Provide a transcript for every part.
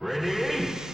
Ready?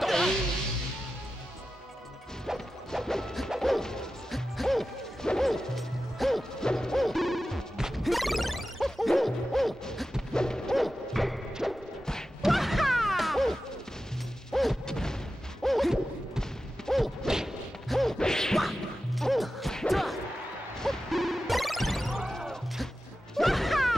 抖音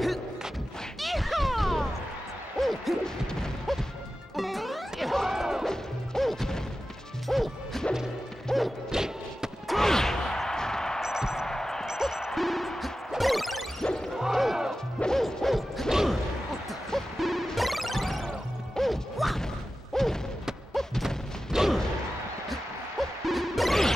Hit!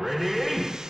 Ready?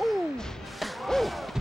Ooh. Ooh.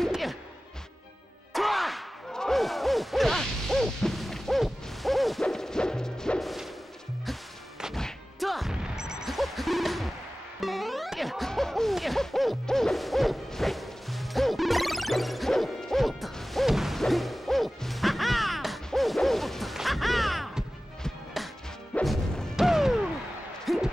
Yeah.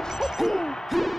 Uhul!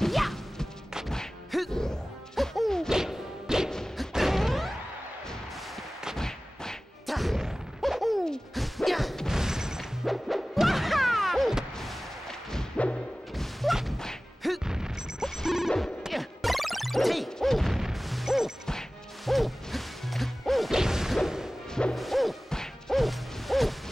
Yeah!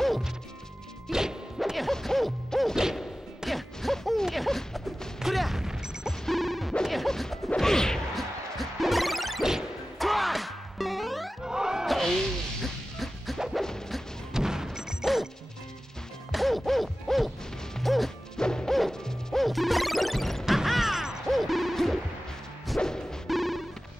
Oh!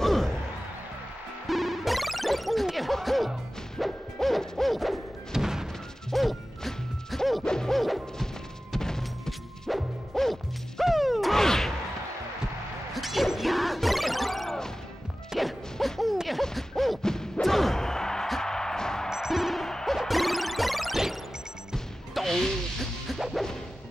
Oh.